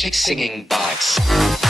Magic Singing Box.